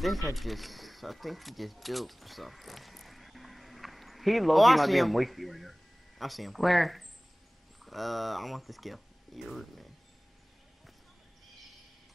think I just, I think he just built something. He low Oh, I might see be him. wasty right now. I see him. Where? Uh, I want this kill. You're me. man.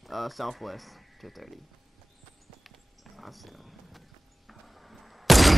Uh, southwest, 230. I see him.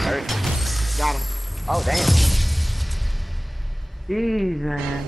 Hurt. Got him. Oh damn. Jeez, man.